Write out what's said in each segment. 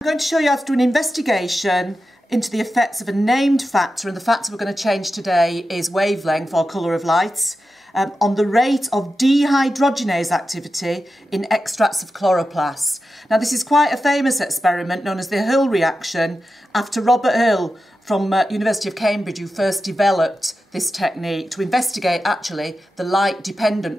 I'm going to show you how to do an investigation into the effects of a named factor, and the factor we're going to change today is wavelength or colour of light, um, on the rate of dehydrogenase activity in extracts of chloroplasts. Now, this is quite a famous experiment known as the Hill reaction after Robert Hill from uh, University of Cambridge who first developed this technique to investigate actually the light-dependent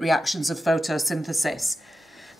reactions of photosynthesis.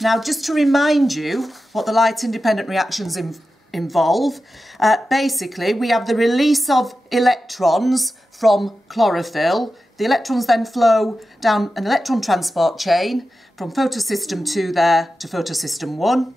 Now, just to remind you what the light-independent reactions in involve. Uh, basically, we have the release of electrons from chlorophyll. The electrons then flow down an electron transport chain from photosystem 2 there to photosystem 1.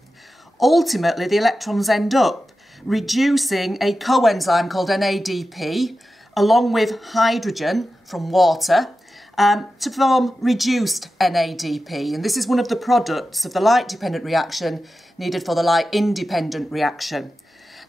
Ultimately, the electrons end up reducing a coenzyme called NADP along with hydrogen from water um, to form reduced NADP. And this is one of the products of the light-dependent reaction needed for the light-independent reaction.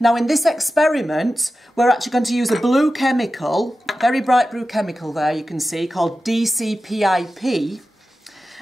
Now, in this experiment, we're actually going to use a blue chemical, very bright blue chemical there, you can see, called DCPIP.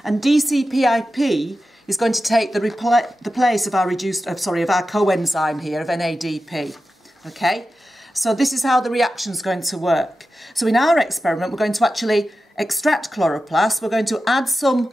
And DCPIP is going to take the, the place of our reduced, uh, sorry, of our coenzyme here, of NADP. Okay? So this is how the reaction is going to work. So in our experiment, we're going to actually extract chloroplast. We're going to add some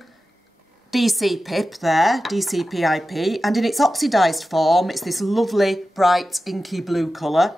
DCPIP there, DCPIP, and in its oxidised form, it's this lovely, bright, inky blue colour.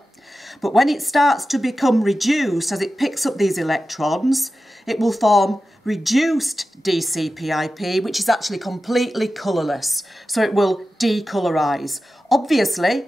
But when it starts to become reduced, as it picks up these electrons, it will form reduced DCPIP, which is actually completely colourless. So it will decolorise. Obviously,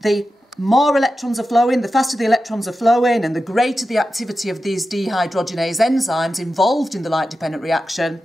the more electrons are flowing, the faster the electrons are flowing, and the greater the activity of these dehydrogenase enzymes involved in the light-dependent reaction,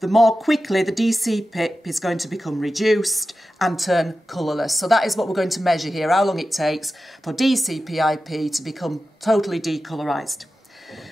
the more quickly the DCPIP is going to become reduced and turn colourless. So that is what we're going to measure here, how long it takes for DCPIP to become totally decolorised.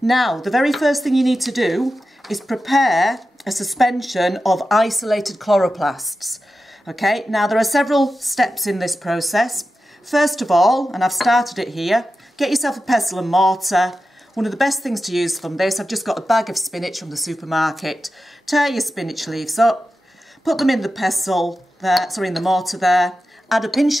Now, the very first thing you need to do is prepare a suspension of isolated chloroplasts. Okay, now there are several steps in this process. First of all, and I've started it here, get yourself a pestle and mortar. One of the best things to use from this, I've just got a bag of spinach from the supermarket. Tear your spinach leaves up, put them in the pestle there, sorry, in the mortar there, add a pinch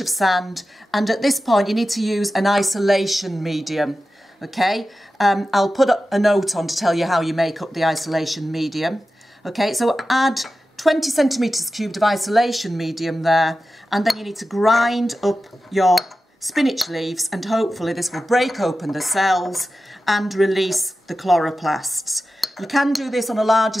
of sand, and at this point you need to use an isolation medium, okay? Um, I'll put a note on to tell you how you make up the isolation medium. Okay, so add 20 centimetres cubed of isolation medium there and then you need to grind up your spinach leaves and hopefully this will break open the cells and release the chloroplasts. You can do this on a larger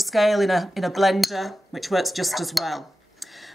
scale in a, in a blender which works just as well.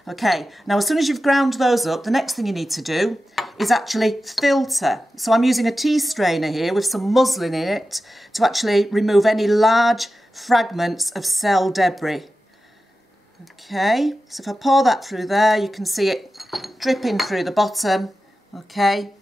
Okay, now as soon as you've ground those up, the next thing you need to do is actually filter. So I'm using a tea strainer here with some muslin in it to actually remove any large fragments of cell debris. Okay, so if I pour that through there, you can see it dripping through the bottom. Okay,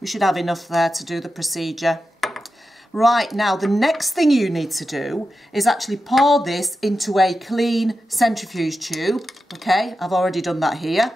we should have enough there to do the procedure. Right, now the next thing you need to do is actually pour this into a clean centrifuge tube. Okay, I've already done that here.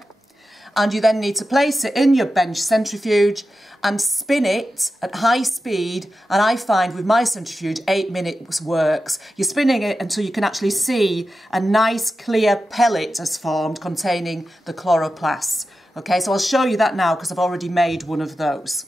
And you then need to place it in your bench centrifuge and spin it at high speed. And I find with my centrifuge, eight minutes works. You're spinning it until you can actually see a nice clear pellet has formed containing the chloroplasts. Okay, so I'll show you that now because I've already made one of those.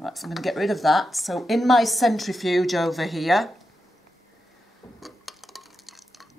Right, so I'm going to get rid of that. So in my centrifuge over here,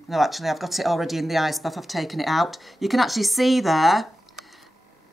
no, actually, I've got it already in the ice bath. I've taken it out. You can actually see there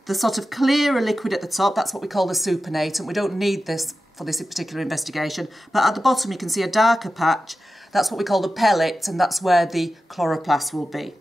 the sort of clearer liquid at the top, that's what we call the supernatant. We don't need this for this particular investigation. But at the bottom you can see a darker patch. That's what we call the pellet and that's where the chloroplast will be.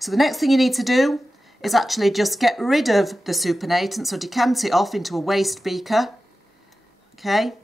So the next thing you need to do is actually just get rid of the supernatant, so decant it off into a waste beaker. Okay,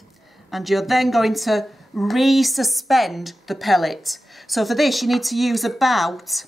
and you're then going to resuspend the pellet. So for this you need to use about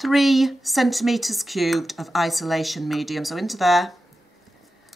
three centimetres cubed of isolation medium. So into there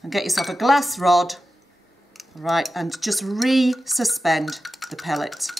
and get yourself a glass rod, right, and just resuspend the pellet.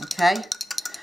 Okay.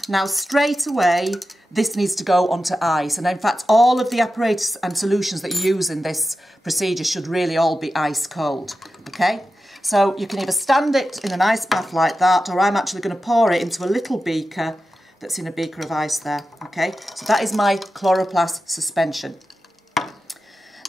Now straight away, this needs to go onto ice. And in fact, all of the apparatus and solutions that you use in this procedure should really all be ice cold. Okay. So you can either stand it in an ice bath like that, or I'm actually going to pour it into a little beaker that's in a beaker of ice there, okay? So that is my chloroplast suspension.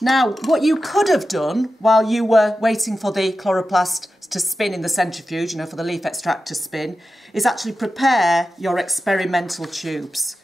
Now, what you could have done while you were waiting for the chloroplast to spin in the centrifuge, you know, for the leaf extract to spin, is actually prepare your experimental tubes.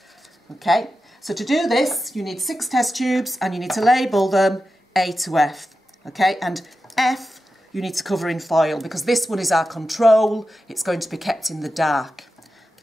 Okay, so to do this, you need six test tubes and you need to label them A to F. Okay, and F you need to cover in foil because this one is our control. It's going to be kept in the dark.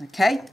Okay,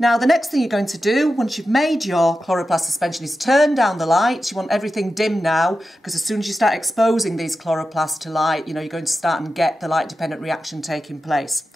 now, the next thing you're going to do once you've made your chloroplast suspension is turn down the light. You want everything dim now because as soon as you start exposing these chloroplasts to light, you know, you're going to start and get the light dependent reaction taking place.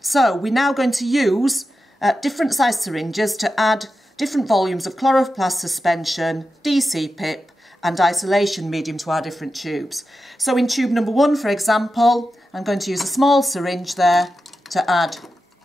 So we're now going to use uh, different size syringes to add different volumes of chloroplast suspension, DC pip and isolation medium to our different tubes. So in tube number one, for example, I'm going to use a small syringe there to add,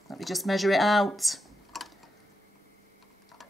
let me just measure it out,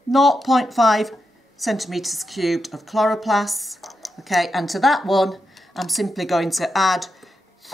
0.5 centimetres cubed of chloroplasts. Okay, and to that one, I'm simply going to add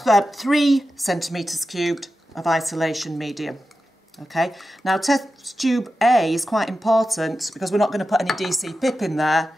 th 3 centimetres cubed of isolation medium. Okay, now test tube A is quite important because we're not going to put any DC pip in there.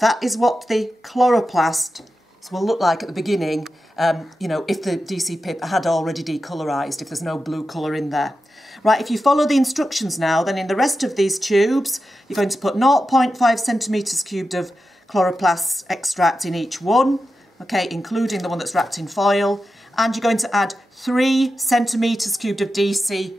That is what the chloroplast will look like at the beginning, um, you know, if the DC pip had already decolorised, if there's no blue colour in there. Right, if you follow the instructions now, then in the rest of these tubes, you're going to put 0.5 centimetres cubed of chloroplast extract in each one, okay, including the one that's wrapped in foil, and you're going to add 3 centimetres cubed of DC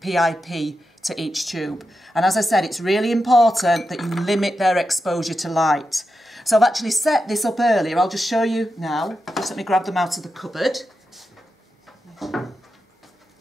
PIP to each tube. And as I said, it's really important that you limit their exposure to light. So I've actually set this up earlier. I'll just show you now. Just let me grab them out of the cupboard.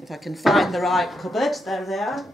If I can find the right cupboard, there they are.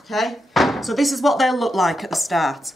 Okay, so this is what they'll look like at the start.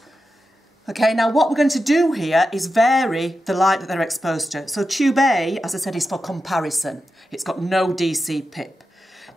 Okay, now what we're going to do here is vary the light that they're exposed to. So tube A, as I said, is for comparison. It's got no DC pip.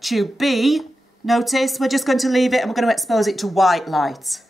Tube B, notice we're just going to leave it and we're going to expose it to white light.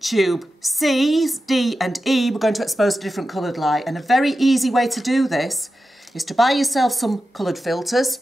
Tube C, D and E, we're going to expose to different coloured light. And a very easy way to do this is to buy yourself some coloured filters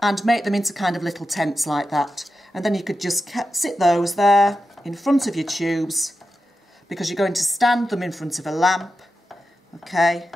and make them into kind of little tents like that. And then you could just sit those there in front of your tubes because you're going to stand them in front of a lamp. Okay.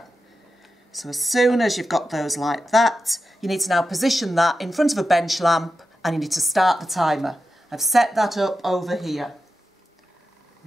So as soon as you've got those like that, you need to now position that in front of a bench lamp and you need to start the timer. I've set that up over here.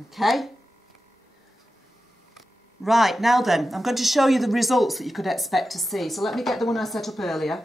Okay. Right, now then, I'm going to show you the results that you could expect to see. So let me get the one I set up earlier.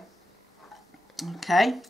Okay,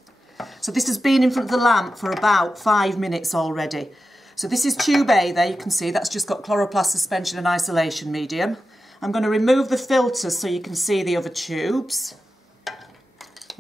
so this has been in front of the lamp for about five minutes already. So this is tube A there, you can see that's just got chloroplast suspension and isolation medium. I'm going to remove the filters so you can see the other tubes.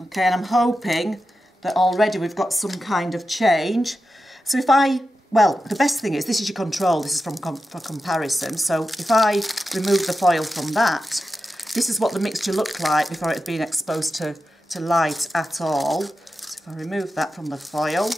Okay, and I'm hoping that already we've got some kind of change. So if I, well, the best thing is, this is your control, this is from com for comparison. So if I remove the foil from that, this is what the mixture looked like before it had been exposed to to light at all. So if I remove that from the foil,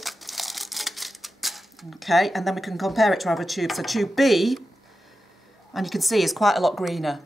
okay, and then we can compare it to our other tube. So tube B, and you can see is quite a lot greener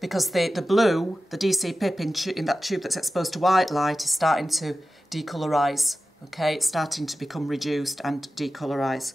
because the, the blue, the DC pip in, in that tube that's exposed to white light is starting to decolorise. Okay, it's starting to become reduced and decolorize.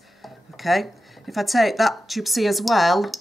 Okay, if I take that tube C as well,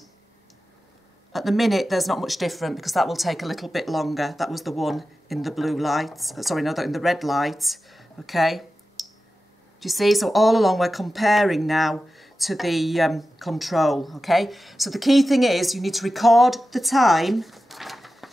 at the minute, there's not much different because that will take a little bit longer. That was the one in the blue light. Sorry, no, that in the red light. Okay. Do you see? So all along we're comparing now to the um, control. Okay. So the key thing is you need to record the time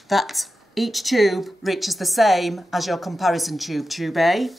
that each tube reaches the same as your comparison tube, tube A.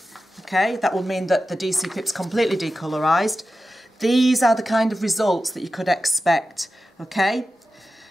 Okay. That will mean that the DC pip's completely decolorized. These are the kind of results that you could expect. Okay.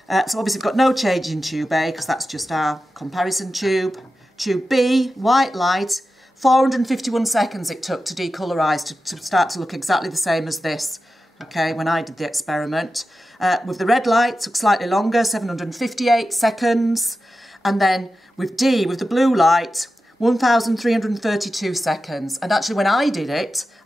Uh, so obviously we've got no change in tube A because that's just our comparison tube. Tube B, white light, 451 seconds it took to decolorize to, to start to look exactly the same as this, okay, when I did the experiment. Uh, with the red light, took slightly longer, 758 seconds. And then with D, with the blue light, 1,332 seconds. And actually when I did it,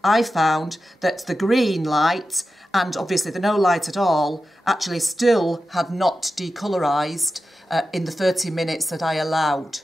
I found that the green light and obviously the no light at all actually still had not decolorised uh, in the 30 minutes that I allowed.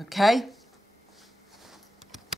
Okay?